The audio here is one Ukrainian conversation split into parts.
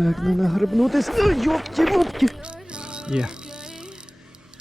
Так, не нагребнутись. Ой, Йопті, мопті. Є.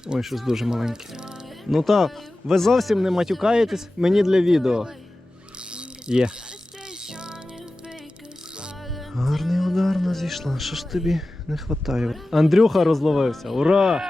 Ой, щось дуже маленьке. Ну так, ви зовсім не матюкаєтесь мені для відео. Є. Гарний удар вона зійшла. Що ж тобі не вистачає? Андрюха розловився. Ура!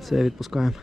Все, відпускаємо.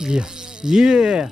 Є. Є!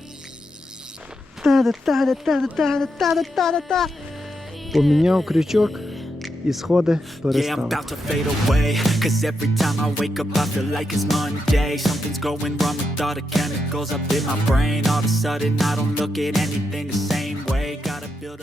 Та-да-та-да-та-да-та-да-та-да-та-да-та. Поміняв крючок і сходи перестав.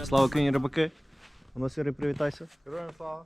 Слава Україні, рибаки! Воно сірий, привітайся. Героям слава.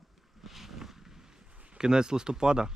Кінець листопада.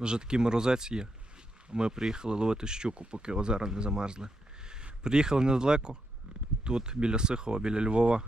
Вже такий морозець є. Ми приїхали ловити щуку, поки озера не замерзли. Приїхали недалеко. Тут біля Сихова, біля Львова,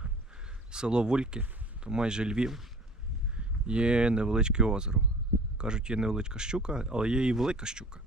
село Вульки, то майже Львів. Є невеличке озеро. Кажуть, є невеличка щука, але є і велика щука.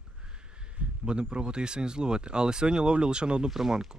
Будемо пробувати її сьогодні зловити. Але сьогодні ловлю лише на одну приманку.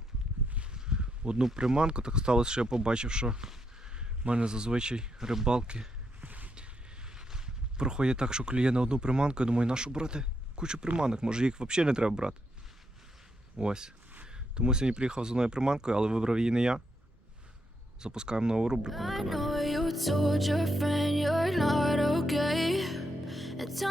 Одну приманку, так сталося, що я побачив, що в мене зазвичай рибалки проходять так, що клює на одну приманку, я думаю, нащо брати кучу приманок, може їх взагалі не треба брати. Ось. Тому сьогодні приїхав з одною приманкою, але вибрав її не я. Запускаємо нову рубрику на каналі.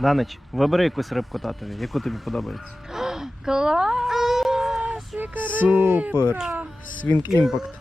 Данич, вибери якусь рибку татові, яку тобі подобається. Клас! Яка Супер! Swing Impact.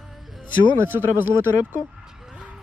Цю, на цю треба зловити рибку?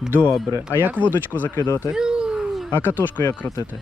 Добре. А як вудочку закидувати? А катушку як крутити?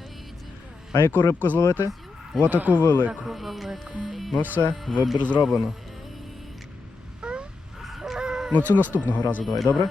А яку рибку зловити? Отаку велику. Таку велику. Ну все, вибір зроблено. Ну цю наступного разу давай, добре?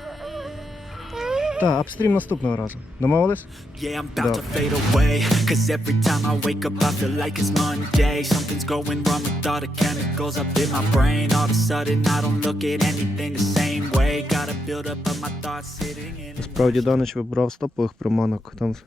Так, апстрім наступного разу. Домовились? Yeah, I'm about Да. to fade away Cause every time I wake up I feel like it's Monday Something's going wrong with all the chemicals up in my brain All of a sudden I don't look at anything the same way Gotta build up of my thoughts sitting in Насправді Данич вибрав з топових приманок. Там в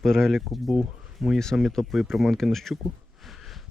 переліку був мої самі топові приманки на щуку.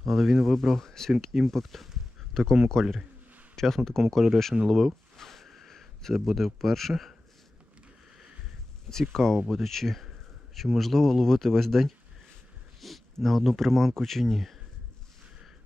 Але він вибрав Swing Impact в такому кольорі. Чесно, в такому кольорі я ще не ловив. Це буде вперше. Цікаво буде, чи, чи можливо ловити весь день на одну приманку чи ні.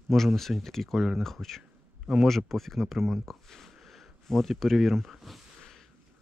Може на сьогодні такий кольор не хоче. А може пофіг на приманку. От і перевіримо.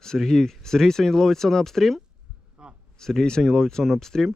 Сергій. Сергій сьогодні ловить сон на апстрім? Сергій сьогодні ловить сон на апстрім.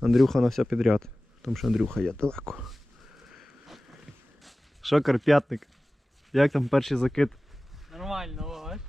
Андрюха на все підряд. Тому що Андрюха є далеко. Що, Карп'ятник? Як там перший закид? Нормально, ось.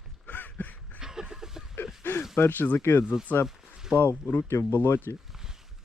Перший закид, зацеп впав, руки в болоті.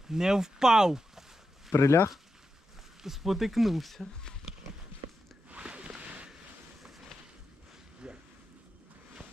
Не впав, Приляг? спотикнувся.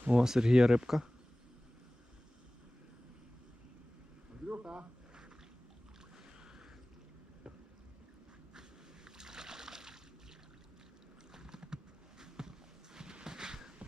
О, Сергія рибка. Андрюха.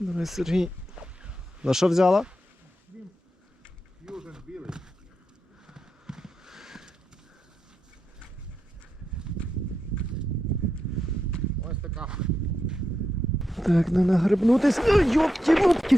Давай, Сергій. На що взяла? Фьюжн білий. Ось така. Так, не нагребнутись. Ой, Йопті, мопті.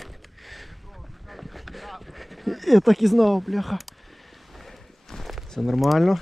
Я так і знав, бляха. Все нормально.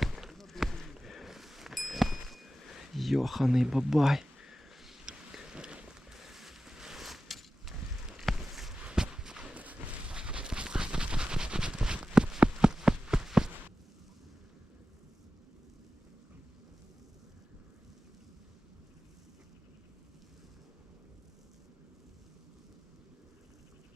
Йоханий бабай.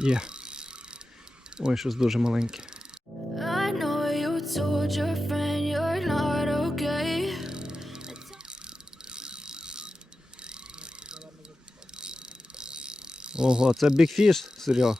Є. Ой, щось дуже маленьке. Ого, це Big Fish, Серега.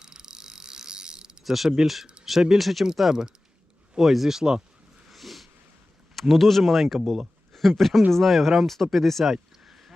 Це ще більше, ще більше, ніж тебе. Ой, зійшла. Ну дуже маленька була. Прям не знаю, грам 150. Є. I know you told your friend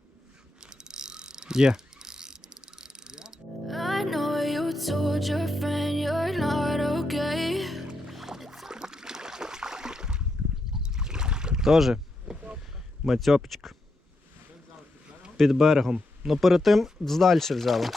you're not okay. Тоже мацьопчик. Під берегом. Ну перед тим здальше взяли.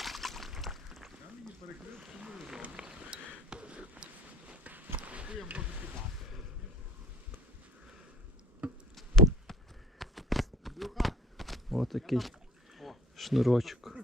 Шнурочок.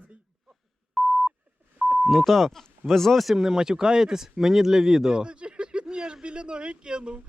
Ну та, ви зовсім не матюкаєтесь мені для відео. Я ж біля ноги кинув.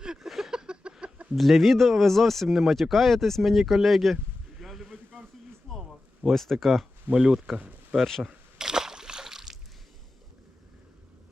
Для відео ви зовсім не матюкаєтесь мені, колеги. Я не витікався ні слова. Ось така малютка. Перша.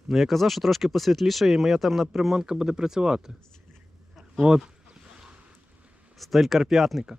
Ну я казав, що трошки посвітліше і моя темна приманка буде працювати. От. Стиль карп'ятника.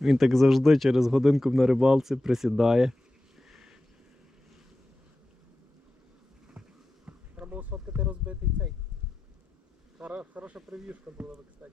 Він так завжди через годинку на рибалці присідає. Треба було сфоткати розбитий цей. Хороша прев'юшка була, ви, кстати.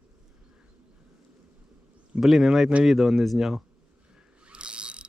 Блін, я навіть на відео не зняв.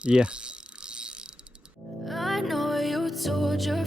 Є. I know you told your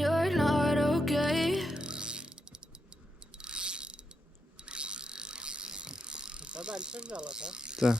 you're not okay. Та далі взяла, так? Так.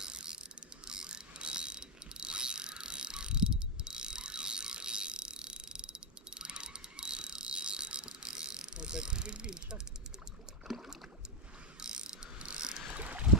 Ось це чуть більше.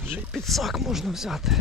Вже й підсак можна взяти.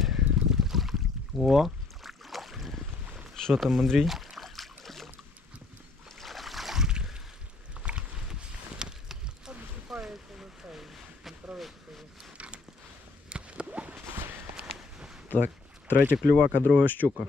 О. Що там, Андрій? Так, третя клювака, друга щука.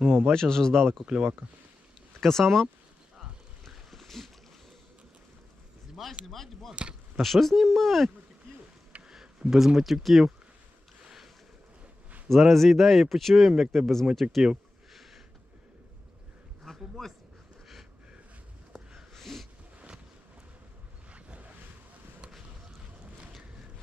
О, бачиш, вже здалеку клювака. Така сама? Знімай, знімай, Дімон. А що знімай? Без матюків. Зараз зійде і почуємо, як ти без матюків. На помості.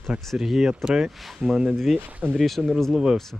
Так, Сергія три, у мене дві, Андрій ще не розловився.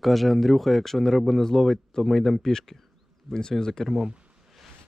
Каже Андрюха, якщо не риба не зловить, то ми йдемо пішки. Бо він сьогодні за кермом.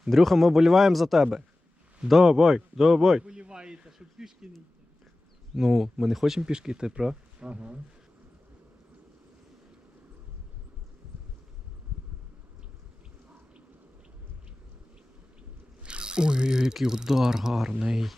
Андрюха, ми боліваємо за тебе. Давай, давай. Боліваєте, щоб пішки не йти. Ну, ми не хочемо пішки йти, правда? Ага. Ой-ой-ой, який удар гарний.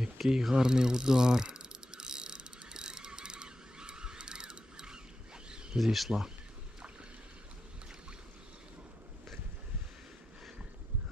Який гарний удар. Зійшла.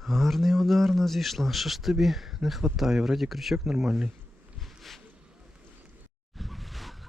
Гарний ударно зійшла. Що ж тобі не вистачає? Вроді крючок нормальний.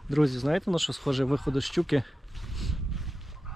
Друзі, знаєте на що схоже виходу щуки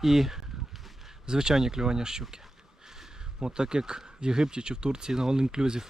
і звичайні клювання щуки? От так як в Єгипті чи в Турції на All Inclusive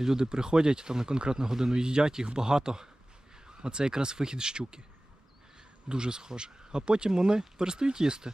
люди приходять там на конкретну годину їдять, їх багато. Оце якраз вихід щуки. Дуже схоже. А потім вони перестають їсти.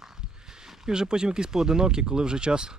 І вже потім якісь поодинокі, коли вже час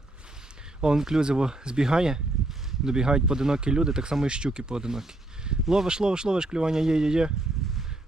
all-inclusive збігає, добігають поодинокі люди, так само і щуки поодинокі. Ловиш, ловиш, ловиш, клювання є, є, є.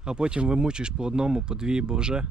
А потім вимучуєш по одному, по дві, бо вже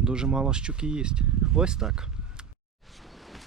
дуже мало щуки їсть. Ось так.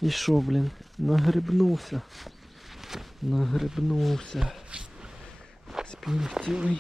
І що, блін. Нагребнувся. Спінг цілий.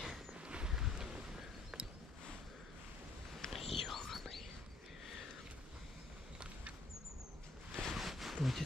Йоханий.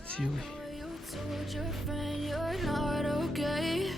Цілий. Told your friend you're not okay.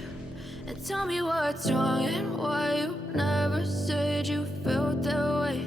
And tell me what's wrong and why you never said you felt that way.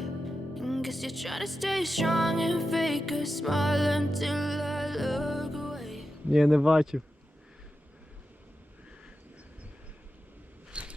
And guess you're trying to stay strong and fake a smile until I look away. Ні, не бачив.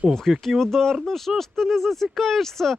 Ох, який удар! Ну що ж ти не засікаєшся?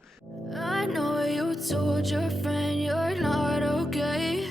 I know you told your friend you're not okay.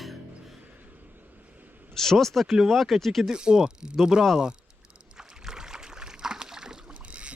Шоста клювака тільки ди. О, добрала.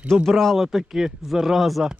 Добрала таки, зараза.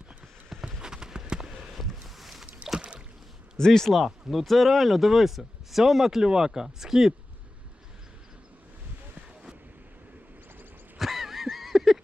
Зійшла. Ну це реально, дивися. Сьома клювака, схід.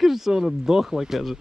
що вона дохла, каже.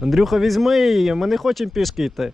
Андрюха, візьми її, ми не хочемо пішки йти.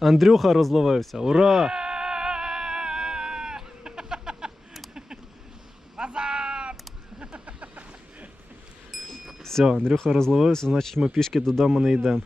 Андрюха розловився. Ура! Все, Андрюха розловився, значить ми пішки додому не йдемо.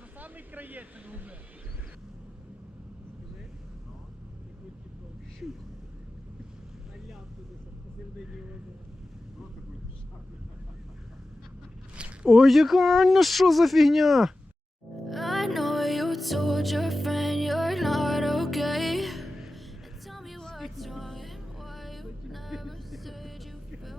Ой, яка ну що за фігня?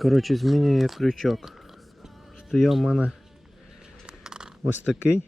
Коротше, змінює крючок. Стояв у мене ось такий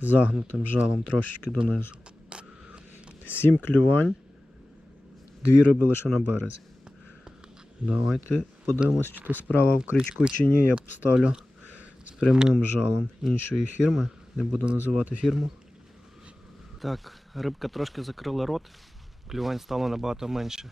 загнутим жалом трошечки донизу. Сім клювань, дві риби лише на березі. Давайте подивимось, чи то справа в крючку чи ні. Я поставлю з прямим жалом іншої фірми. Не буду називати фірму. Так, рибка трошки закрила рот, клювань стало набагато менше.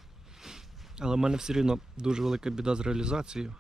Але в мене все рівно дуже велика біда з реалізацією.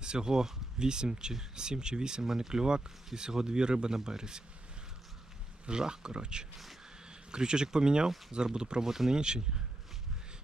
Всього 8 чи 7 чи 8 в мене клювак і всього дві риби на березі. Жах, коротше. Крючочок поміняв, зараз буду пробувати на інший.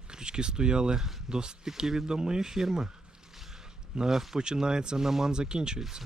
Крючки стояли досить таки відомої фірми. На F починається, на ман закінчується.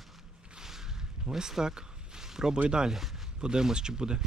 Ось так. Пробую далі. Подивимось, чи буде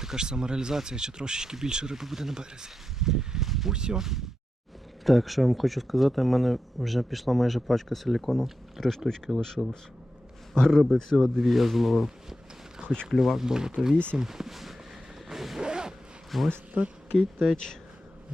така ж сама реалізація, чи трошечки більше риби буде на березі. Усьо. Так, що я вам хочу сказати, в мене вже пішла майже пачка силікону, три штучки лишилось. Риби всього дві я зловив. Хоч клювак було, то вісім. Ось такий теч.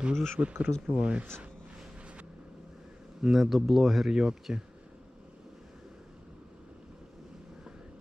Дуже швидко розбивається. Недоблогер йопті.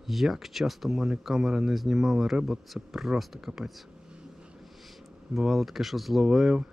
Як часто в мене камера не знімала рибу, це просто капець. Бувало таке, що зловив.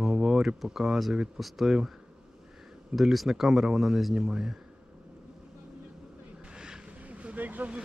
Говорю, показую, відпустив. Дивлюсь на камеру, вона не знімає. Туди, якщо будуть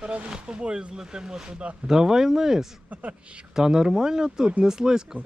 то разом з тобою злетимо туди. Давай вниз. Та нормально тут, не слизько.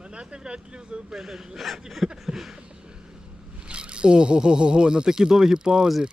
Мене ти вряд ли зупиниш. Ого-го-го, на такій довгій паузі.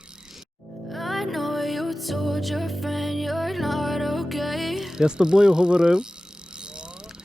Я з тобою говорив.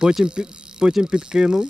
Потім, потім підкинув.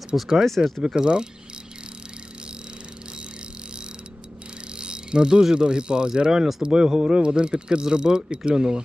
Спускайся, я ж тобі казав. На дуже довгій паузі. Я реально з тобою говорив, один підкид зробив і клюнуло.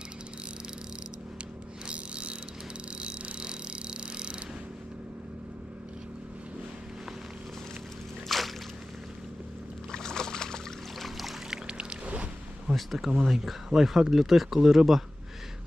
Ось така маленька. Лайфхак для тих, коли риба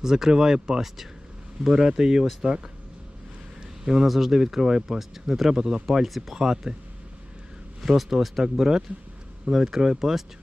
закриває пасть. Берете її ось так. І вона завжди відкриває пасть. Не треба туди пальці пхати. Просто ось так берете, вона відкриває пасть.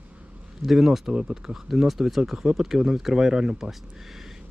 В 90 випадках. В 90% випадків вона відкриває реальну пасть.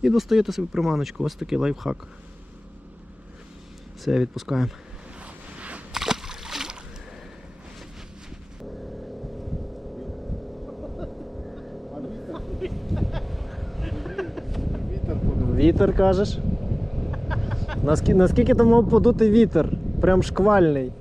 І достаєте собі приманочку. Ось такий лайфхак. Все, відпускаємо. Вітер кажеш? Наскільки, наскільки там мав подути вітер? Прям шквальний.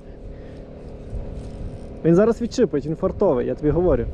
Він зараз відчипить, він фартовий, я тобі говорю.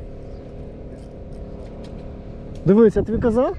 Дивись, я тобі казав?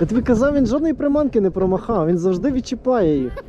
Я тобі казав, він жодної приманки не промахав, він завжди відчіпає їх.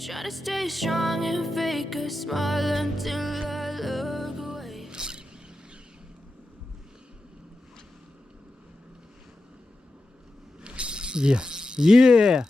Guess to stay strong and fake a smile until I look away. Є. Є!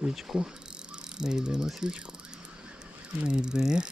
свічку. Не йди на свічку. Не йди.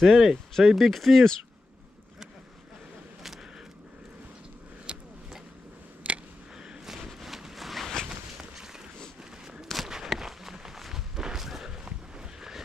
Сірий, ще й бікфіш!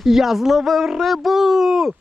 Я зловив рибу!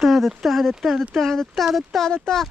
Та-да-та-да-та-да-та-да-та-да-та-да-та!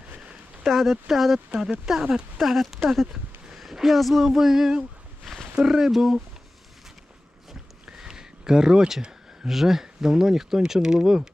Та-да-та-да-та-да-та-да-та-да-та-да! Я зловив рибу. Коротше, вже давно ніхто нічого не ловив.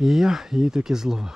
І я її таки зловив.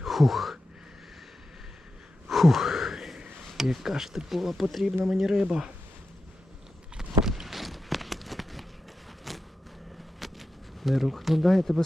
Хух. Хух. Яка ж ти була потрібна мені риба. Не рух. Ну дай я тебе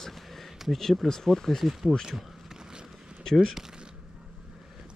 відчіплю, сфоткаюсь відпущу. Чуєш?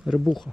Рибуха.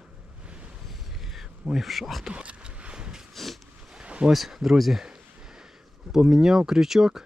Ой, в шахту. Ось, друзі. Поміняв крючок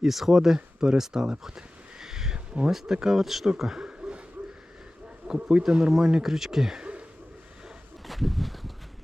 і сходи перестали бути. Ось така от штука. Купуйте нормальні крючки.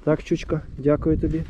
Так, чучка, дякую тобі.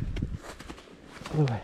Давай.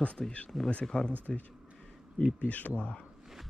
Що стоїш? Дивись, як гарно стоїть. І пішла.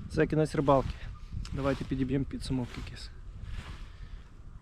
Це кінець рибалки. Давайте підіб'ємо підсумок якийсь.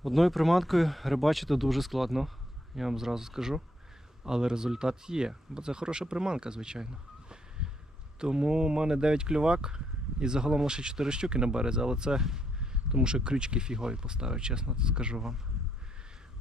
Одною приманкою рибачити дуже складно, я вам зразу скажу. Але результат є, бо це хороша приманка, звичайно. Тому у мене 9 клювак і загалом лише 4 щуки на березі, але це тому що крючки фігові поставив, чесно скажу вам.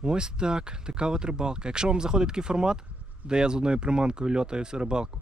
Ось так, така от рибалка. Якщо вам заходить такий формат, де я з одною приманкою льотаю всю рибалку,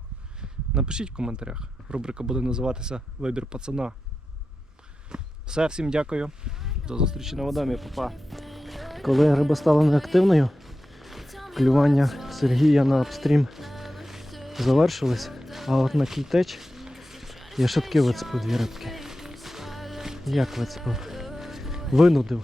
напишіть в коментарях. Рубрика буде називатися Вибір пацана. Все, всім дякую. До зустрічі на водомі, папа. Коли риба стала неактивною, клювання Сергія на апстрім завершились, а от на кітеч я шатки вицепив дві рибки. Як вицепив? Винудив.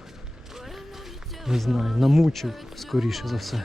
Не знаю, намучив скоріше за все.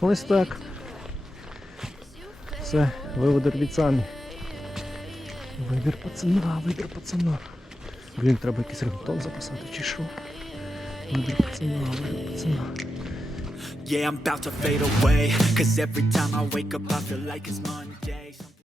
Ось так. Все, виводи робіть самі. Вибір пацана, вибір пацана. Блін, треба якийсь рингтон записати чи що? Вибір пацана, вибір пацана. Yeah, I'm about to fade away. Cause every time I wake up, I feel like it's Monday.